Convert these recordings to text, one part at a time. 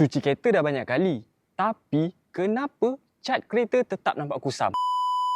Cuci kereta dah banyak kali. Tapi kenapa cat kereta tetap nampak kusam?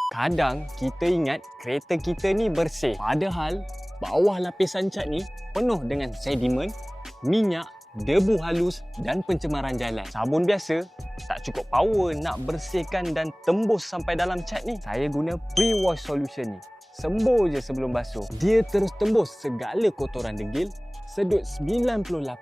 Kadang kita ingat kereta kita ni bersih. Padahal bawah lapisan cat ni penuh dengan sedimen, minyak, debu halus dan pencemaran jalan. Sabun biasa tak cukup power nak bersihkan dan tembus sampai dalam cat ni. Saya guna pre-wash solution ni. Sembur je sebelum basuh. Dia terus tembus segala kotoran degil, sedut 98%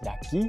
daki,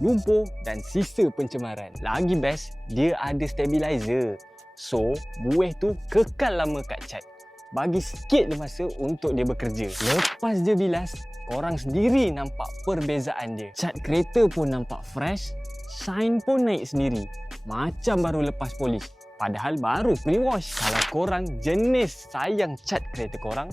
lumpur dan sisa pencemaran. Lagi best, dia ada stabilizer. So, buih tu kekal lama kat cat. Bagi sikit masa untuk dia bekerja. Lepas dia bilas, korang sendiri nampak perbezaan dia. Cat kereta pun nampak fresh, shine pun naik sendiri. Macam baru lepas polis. Padahal baru pre-wash. Kalau korang jenis sayang cat kereta korang,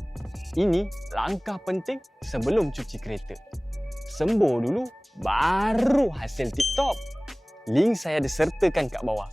ini langkah penting sebelum cuci kereta. Sembur dulu, baru hasil tip-top. Link saya ada sertakan kat bawah.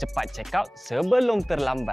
Cepat check out sebelum terlambat.